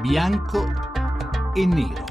bianco e nero.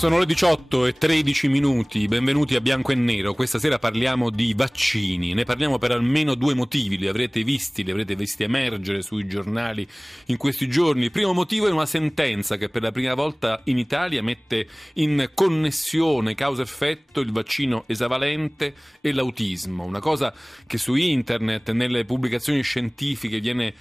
Sono le 18 e 13 minuti, benvenuti a Bianco e Nero. Questa sera parliamo di vaccini, ne parliamo per almeno due motivi, li avrete visti, li avrete visti emergere sui giornali in questi giorni. Il primo motivo è una sentenza che per la prima volta in Italia mette in connessione causa-effetto il vaccino esavalente e l'autismo, una cosa che su internet, nelle pubblicazioni scientifiche viene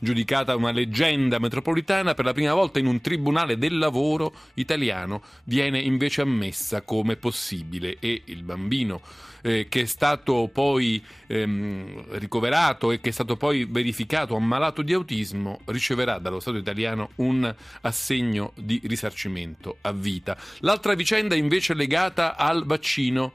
giudicata una leggenda metropolitana, per la prima volta in un tribunale del lavoro italiano viene in invece ammessa come possibile e il bambino eh, che è stato poi ehm, ricoverato e che è stato poi verificato ammalato di autismo riceverà dallo Stato italiano un assegno di risarcimento a vita. L'altra vicenda invece è legata al vaccino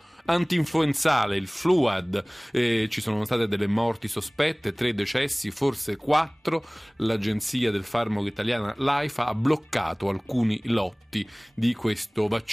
antinfluenzale, il Fluad. Eh, ci sono state delle morti sospette, tre decessi, forse quattro. L'agenzia del farmaco italiana l'AIFA ha bloccato alcuni lotti di questo vaccino.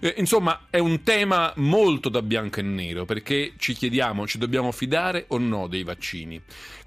Eh, insomma, è un tema molto da bianco e nero perché ci chiediamo, ci dobbiamo fidare o no dei vaccini?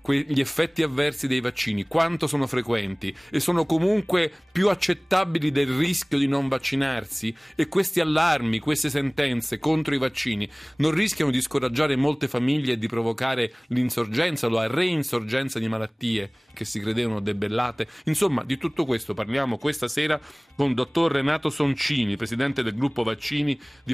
Que- gli effetti avversi dei vaccini, quanto sono frequenti e sono comunque più accettabili del rischio di non vaccinarsi? E questi allarmi, queste sentenze contro i vaccini non rischiano di scoraggiare molte famiglie e di provocare l'insorgenza la reinsorgenza di malattie che si credevano debellate? Insomma, di tutto questo parliamo questa sera con il dottor Renato Soncini, presidente del gruppo vaccini di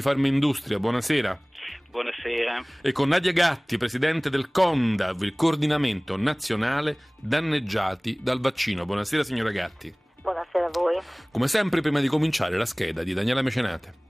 Farmaindustria. Buonasera. Buonasera. E con Nadia Gatti, presidente del CONDAV, il coordinamento nazionale danneggiati dal vaccino. Buonasera signora Gatti. Buonasera a voi. Come sempre, prima di cominciare, la scheda di Daniela Mecenate.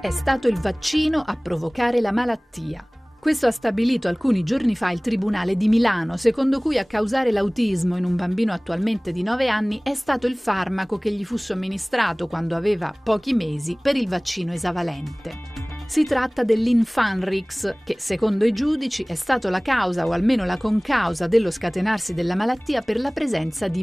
È stato il vaccino a provocare la malattia. Questo ha stabilito alcuni giorni fa il Tribunale di Milano, secondo cui a causare l'autismo in un bambino attualmente di 9 anni è stato il farmaco che gli fu somministrato quando aveva pochi mesi per il vaccino esavalente. Si tratta dell'Infanrix, che secondo i giudici è stato la causa o almeno la concausa dello scatenarsi della malattia per la presenza di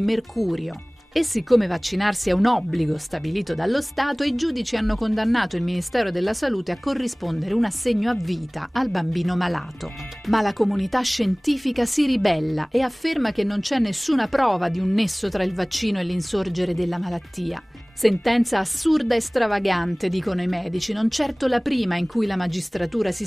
mercurio. E siccome vaccinarsi è un obbligo stabilito dallo Stato, i giudici hanno condannato il Ministero della Salute a corrispondere un assegno a vita al bambino malato. Ma la comunità scientifica si ribella e afferma che non c'è nessuna prova di un nesso tra il vaccino e l'insorgere della malattia. Sentenza assurda e stravagante, dicono i medici, non certo la prima in cui la magistratura si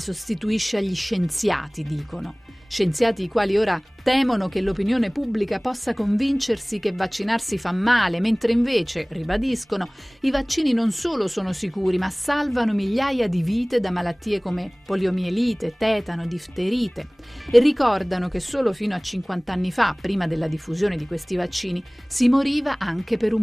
sostituisce agli scienziati, dicono. Scienziati i quali ora temono che l'opinione pubblica possa convincersi che vaccinarsi fa male, mentre invece, ribadiscono, i vaccini non solo sono sicuri, ma salvano migliaia di vite da malattie come poliomielite, tetano, difterite. E ricordano che solo fino a 50 anni fa, prima della diffusione di questi vaccini, si moriva anche per un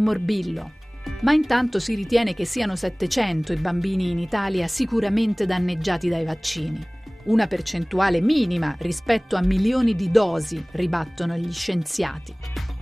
morbillo. Ma intanto si ritiene che siano 700 i bambini in Italia sicuramente danneggiati dai vaccini. Una percentuale minima rispetto a milioni di dosi, ribattono gli scienziati.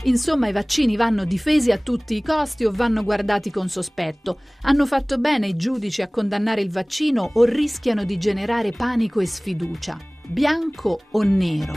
Insomma, i vaccini vanno difesi a tutti i costi o vanno guardati con sospetto? Hanno fatto bene i giudici a condannare il vaccino o rischiano di generare panico e sfiducia? Bianco o nero?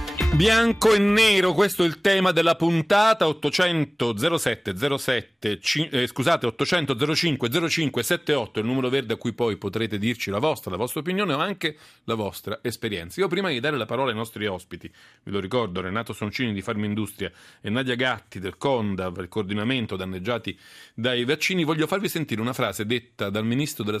Bianco e nero, questo è il tema della puntata 800 07 07 eh, scusate 800 05 05 78 il numero verde a cui poi potrete dirci la vostra, la vostra opinione o anche la vostra esperienza. Io prima di dare la parola ai nostri ospiti, ve lo ricordo, Renato Soncini di Farmindustria e Nadia Gatti del CONDAV, il coordinamento danneggiati dai vaccini, voglio farvi sentire una frase detta dal ministro della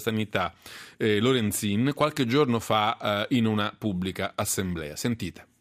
Sanità eh, Lorenzin qualche giorno fa eh, in una pubblica assemblea. Sentite.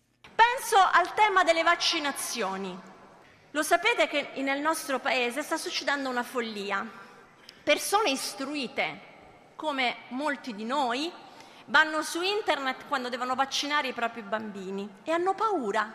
Penso al tema delle vaccinazioni. Lo sapete che nel nostro paese sta succedendo una follia. Persone istruite, come molti di noi, vanno su internet quando devono vaccinare i propri bambini e hanno paura.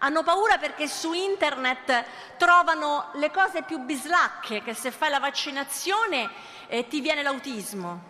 Hanno paura perché su internet trovano le cose più bislacche, che se fai la vaccinazione eh, ti viene l'autismo,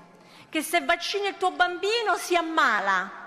che se vaccini il tuo bambino si ammala,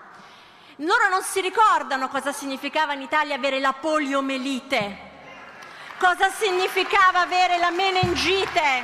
loro non si ricordano cosa significava in Italia avere la poliomelite, cosa significava avere la meningite,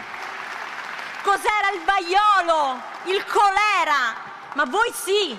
cos'era il vaiolo, il colera, ma voi sì.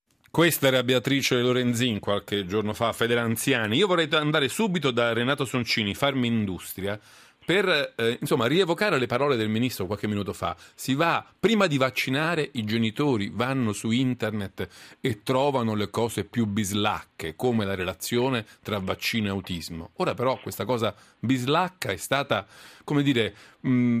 Questa era Beatrice Lorenzin qualche giorno fa a Federanziani. Io vorrei andare subito da Renato Soncini, Farmi Industria, per eh, insomma, rievocare le parole del ministro qualche minuto fa, si va, prima di vaccinare, i genitori vanno su internet e trovano le cose più bislacche, come la relazione tra vaccino e autismo. Ora però questa cosa bislacca è stata, come dire, mh,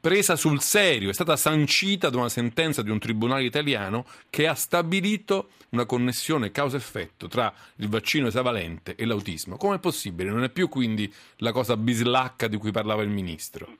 presa sul serio, è stata sancita da una sentenza di un tribunale italiano che ha stabilito una connessione causa-effetto tra il vaccino esavalente e l'autismo. Come è possibile? Non è più quindi la cosa bislacca di cui parlava il ministro.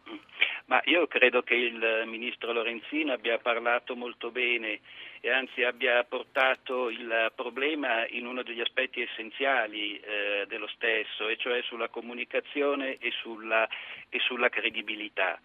Ma io credo che il ministro Lorenzino abbia parlato molto bene e anzi abbia portato il problema in uno degli aspetti essenziali eh, dello stesso, e cioè sulla comunicazione e sulla, e sulla credibilità.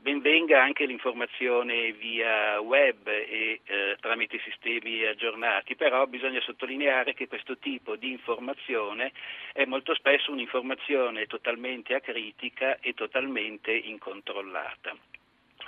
Benvenga anche l'informazione via web e eh, tramite sistemi aggiornati, però bisogna sottolineare che questo tipo di informazione è molto spesso un'informazione totalmente acritica e totalmente incontrollata.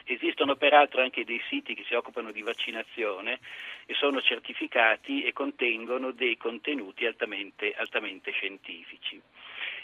Esistono peraltro anche dei siti che si occupano di vaccinazione e sono certificati e contengono dei contenuti altamente, altamente scientifici.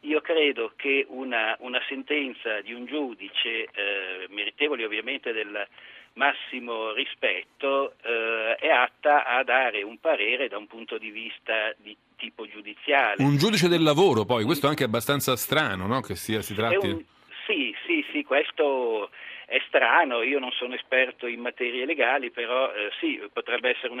Io credo che una, una sentenza di un giudice, eh, meritevole ovviamente del massimo rispetto, eh, è atta a dare un parere da un punto di vista di tipo giudiziale. Un giudice del lavoro, poi, questo è anche abbastanza strano, no? Che sia, si tratti... Un, sì, sì, sì, questo è strano, io non sono esperto in materie legali, però eh, sì, potrebbe essere un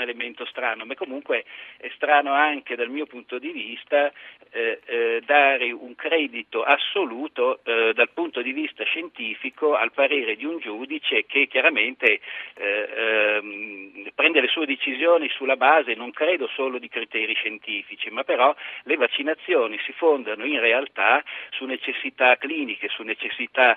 elemento strano, ma comunque è strano anche dal mio punto di vista eh, eh, dare un credito assoluto eh, dal punto di vista scientifico al parere di un giudice che chiaramente eh, ehm, prende le sue decisioni sulla base, non credo solo di criteri scientifici, ma però le vaccinazioni si fondano in realtà su necessità cliniche, su necessità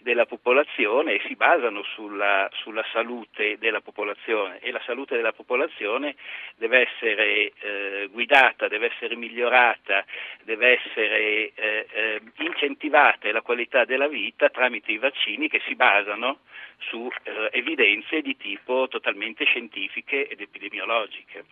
della popolazione si basano sulla, sulla, salute della popolazione. E la salute della popolazione deve essere eh, guidata, deve essere migliorata, deve essere eh, eh, incentivata la qualità della vita tramite i vaccini che si basano su eh, evidenze di tipo totalmente scientifiche ed epidemiologiche.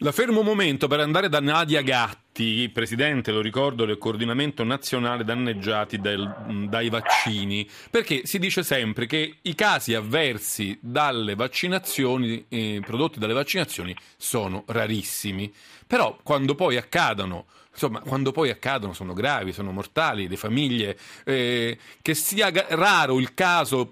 La fermo un momento per andare da Nadia Gatti, presidente, lo ricordo, del coordinamento nazionale danneggiati del, dai vaccini, perché si dice sempre che i casi avversi dalle vaccinazioni, eh, prodotti dalle vaccinazioni, sono rarissimi. Però quando poi accadono insomma, quando poi accadono sono gravi, sono mortali, le famiglie, eh, che sia raro il caso,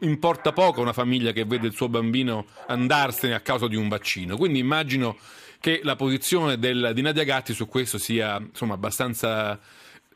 importa poco a una famiglia che vede il suo bambino andarsene a causa di un vaccino. Quindi immagino che la posizione del, di Nadia Gatti su questo sia insomma, abbastanza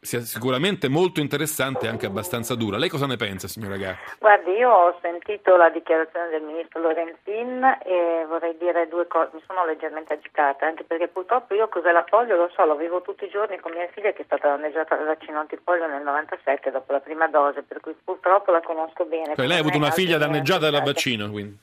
sia sicuramente molto interessante e anche abbastanza dura. Lei cosa ne pensa, signora Gatti? Guardi, io ho sentito la dichiarazione del ministro Lorenzin e vorrei dire due cose, mi sono leggermente agitata, anche perché purtroppo io cos'è la polio lo so, lo vivo tutti i giorni con mia figlia che è stata danneggiata dal vaccino antipolio nel 97 dopo la prima dose, per cui purtroppo la conosco bene. Cioè, lei ha avuto una figlia danneggiata dal vaccino, quindi?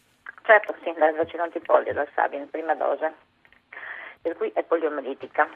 Certo, sì, dal vaccino antipolio, dal Sabin, prima dose per cui è poliomelitica.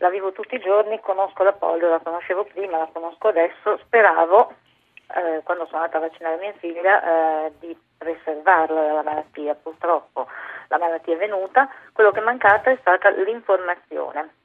La vivo tutti i giorni, conosco la polio, la conoscevo prima, la conosco adesso, speravo, eh, quando sono andata a vaccinare mia figlia, eh, di preservarla dalla malattia. Purtroppo la malattia è venuta, quello che è mancato è stata l'informazione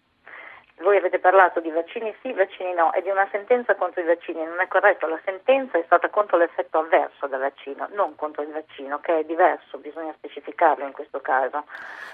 voi avete parlato di vaccini sì, vaccini no e di una sentenza contro i vaccini, non è corretto, la sentenza è stata contro l'effetto avverso del vaccino, non contro il vaccino, che è diverso, bisogna specificarlo in questo caso.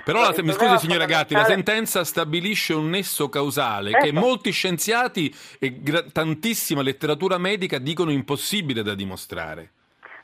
Però, la, mi scusi signora Gatti, la sentenza stabilisce un nesso causale ecco. che molti scienziati e gra- tantissima letteratura medica dicono impossibile da dimostrare.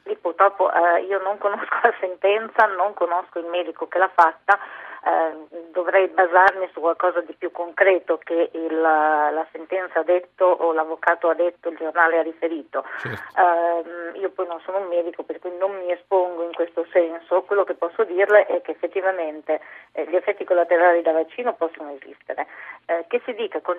Lì purtroppo eh, io non conosco la sentenza, non conosco il medico che l'ha fatta, eh, dovrei basarmi su qualcosa di più concreto che il, la sentenza ha detto o l'avvocato ha detto, il giornale ha riferito. Certo. Eh, io poi non sono un medico per cui non mi espongo in questo senso, quello che posso dirle è che effettivamente eh, gli effetti collaterali da vaccino possono esistere. Eh, che si dica con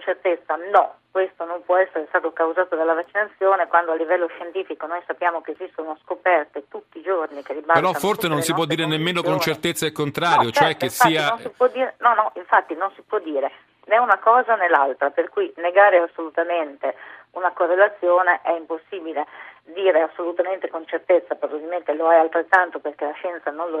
certezza no, questo non può essere stato causato dalla vaccinazione quando a livello scientifico noi sappiamo che esistono scoperte tutti i giorni che ribaltano Però forse non si può dire nemmeno con certezza il contrario, no, cioè certo, che sia... Dire, no, no, infatti non si può dire né una cosa né l'altra, per cui negare assolutamente una correlazione è impossibile. Dire assolutamente con certezza, probabilmente lo è altrettanto perché la scienza non lo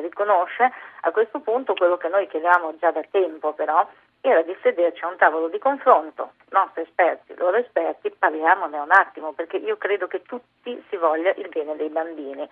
riconosce, a questo punto quello che noi chiediamo già da tempo però era di sederci a un tavolo di confronto, nostri esperti, loro esperti, parliamone un attimo, perché io credo che tutti si voglia il bene dei bambini.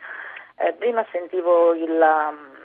Eh, prima sentivo il, um, il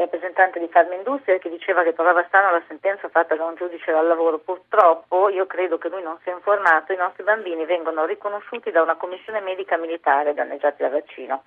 rappresentante di Farmindustria che diceva che trovava strano la sentenza fatta da un giudice del lavoro. Purtroppo io credo che lui non sia informato, i nostri bambini vengono riconosciuti da una commissione medica militare danneggiati dal vaccino.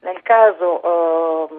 Nel caso eh,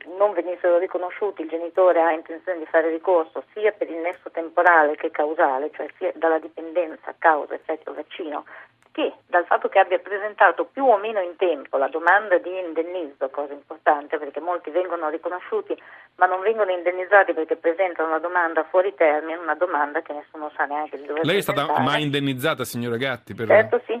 non venissero riconosciuti, il genitore ha intenzione di fare ricorso sia per il nesso temporale che causale, cioè sia dalla dipendenza causa effetto vaccino, che dal fatto che abbia presentato più o meno in tempo la domanda di indennizzo, cosa importante perché molti vengono riconosciuti ma non vengono indennizzati perché presentano una domanda fuori termine, una domanda che nessuno sa neanche di dove Lei è stata mai indennizzata, signora Gatti? Per... Certo, sì,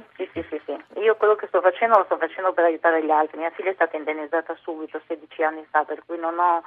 sì, sì, sì, sì. Io quello che sto facendo lo sto facendo per aiutare gli altri. Mia figlia è stata indennizzata subito, 16 anni fa, per cui non ho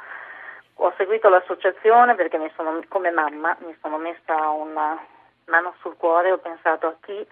ho seguito l'associazione perché mi sono, come mamma mi sono messa una mano sul cuore e ho pensato a chi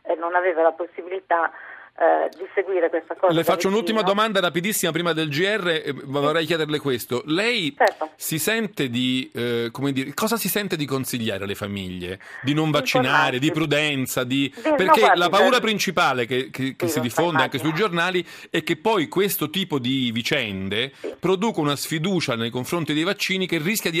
non aveva la possibilità eh, di seguire questa cosa. Le faccio un'ultima domanda rapidissima prima del GR, eh, vorrei chiederle questo. Lei certo. si sente di, eh, come dire, cosa si sente di consigliare alle famiglie? Di non vaccinare, di prudenza, di... Sì, perché no, guardi, la paura eh, principale che, che- che sì, si diffonde anche sui giornali è che poi questo tipo di vicende producono una sfiducia nei confronti dei vaccini che rischia di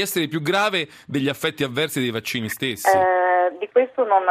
essere più grave degli affetti avversi dei vaccini stessi. Eh, di questo non,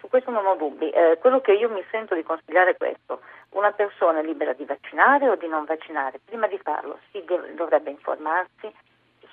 su questo non ho dubbi. Eh, quello che io mi sento di consigliare è questo. Una persona è libera di vaccinare o di non vaccinare. Prima di farlo si dov- dovrebbe informarsi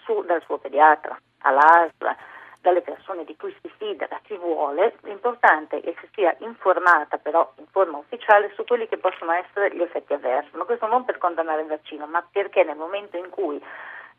su- dal suo pediatra, all'ASL, dalle persone di cui si fida, da chi vuole. L'importante è che sia informata però in forma ufficiale su quelli che possono essere gli effetti avversi. Ma questo non per condannare il vaccino, ma perché nel momento in cui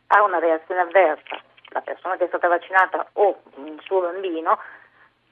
ha una reazione avversa la persona che è stata vaccinata o il suo bambino,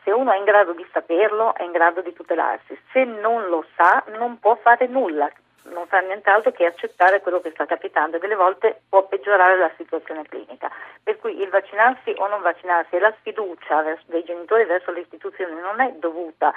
se uno è in grado di saperlo è in grado di tutelarsi, se non lo sa non può fare nulla, non fa nient'altro che accettare quello che sta capitando e delle volte può peggiorare la situazione clinica. Per cui il vaccinarsi o non vaccinarsi e la sfiducia dei genitori verso le istituzioni non è dovuta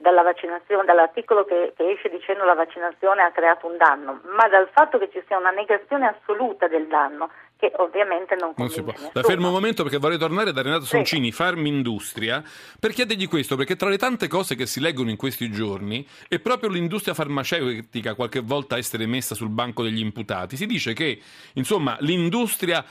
dalla vaccinazione, dall'articolo che, che esce dicendo la vaccinazione ha creato un danno, ma dal fatto che ci sia una negazione assoluta del danno che ovviamente non Non si può. La fermo un momento perché vorrei tornare da Renato. Soncini, Farmindustria, per chiedergli questo, perché tra le tante cose che si leggono in questi giorni è proprio l'industria farmaceutica qualche volta essere messa sul banco degli imputati. Si dice che, insomma, l'industria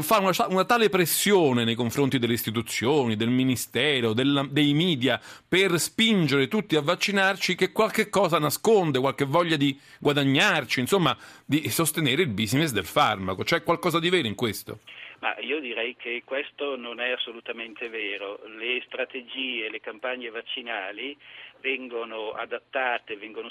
fa una, una tale pressione nei confronti delle istituzioni, del ministero, della- dei media per spingere tutti a vaccinarci che qualche cosa nasconde, qualche voglia di guadagnarci, insomma, di sostenere il business del farmaco. C'è qualcosa di vero in questo? Ma io direi che questo non è assolutamente vero. Le strategie, le campagne vaccinali vengono adattate, vengono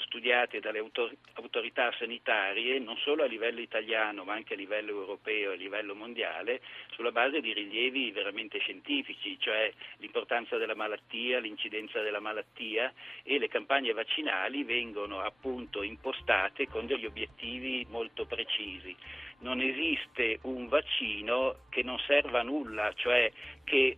studiate dalle autor- autorità sanitarie non solo a livello italiano ma anche a livello europeo e a livello mondiale sulla base di rilievi veramente scientifici, cioè l'importanza della malattia, l'incidenza della malattia e le campagne vaccinali vengono appunto impostate con degli obiettivi molto precisi non esiste un vaccino che non serva a nulla, cioè che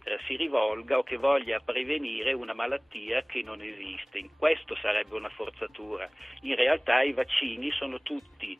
eh, si rivolga o che voglia prevenire una malattia che non esiste. In questo sarebbe una forzatura. In realtà i vaccini sono tutti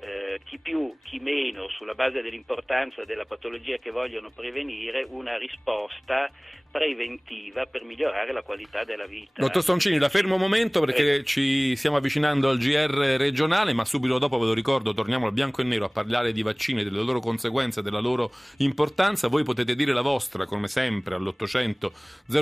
eh, chi più, chi meno, sulla base dell'importanza della patologia che vogliono prevenire, una risposta preventiva per migliorare la qualità della vita. Dottor Soncini, la fermo un momento perché Eh. ci stiamo avvicinando al GR regionale, ma subito dopo ve lo ricordo, torniamo al bianco e nero a parlare di vaccini, delle loro conseguenze, della loro importanza. Voi potete dire la vostra, come sempre, all'800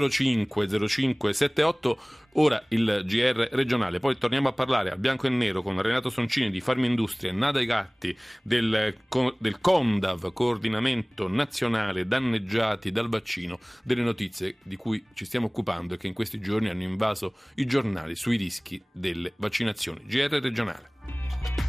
05 05 78. Ora il GR regionale, poi torniamo a parlare al bianco e nero con Renato Soncini di Farmindustria e Nada Gatti del, del CONDAV, Coordinamento Nazionale Danneggiati dal Vaccino, delle notizie di cui ci stiamo occupando e che in questi giorni hanno invaso i giornali sui rischi delle vaccinazioni. GR regionale.